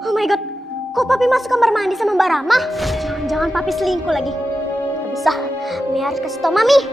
Oh my god, kok papi masuk kamar mandi sama Mbak Rama? Jangan-jangan papi selingkuh lagi. Gak bisa, Mi harus kasih tau Mami.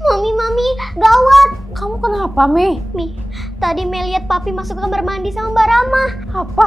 Mami, Mami, gawat. Kamu kenapa, Mei? Mi, tadi Mei lihat papi masuk kamar mandi sama Mbak Rama. Apa?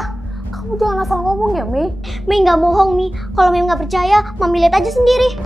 Kamu jangan asal ngomong ya, Mei. Mi nggak bohong, Mi. Kalau Mi nggak percaya, Mami lihat aja sendiri.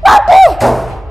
Papi!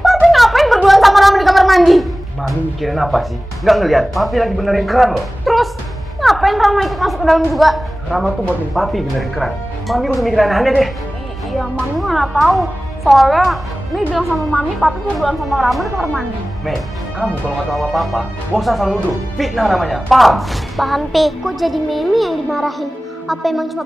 Papi ngapain berduaan sama Rama di kamar mandi? Mami mikirin apa sih? Nggak ngelihat papi lagi benerin keran loh. Terus ngapain Rama ikut masuk ke dalam juga? Rama tuh buatin papi benerin keran. Mami usah mikir aneh-aneh deh. I- iya, Mami mana tahu. Soalnya Mei bilang sama Mami, Papi berduaan sama Rama di kamar mandi. Mei, kamu kalau nggak tahu apa-apa, gak usah selalu nuduh. Fitnah namanya, paham? Paham, Pi. Kok jadi Mimi yang dimarahin? Apa emang cuma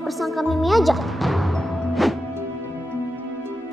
persangka Mimi aja?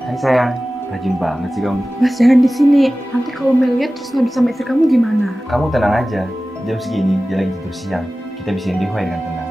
Hai sayang, rajin banget sih kamu. Mas jangan di sini. Nanti kalau Mel lihat terus ngadu sama istri kamu gimana? Kamu tenang aja. Jam segini dia lagi tidur siang. Kita bisa dihoy dengan tenang.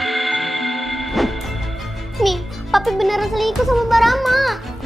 Mi, papi beneran selingkuh sama Mbak Rama.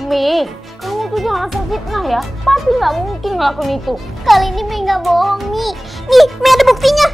Mi, kamu tuh jangan asal fitnah ya. Papi nggak mungkin ngelakuin itu. Kali ini Mei nggak bohong, Mi. Nih, Mi ada buktinya.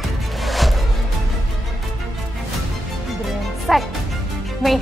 Brengsek. Mi,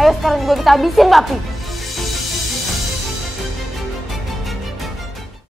ayo sekarang juga kita habisin Papi.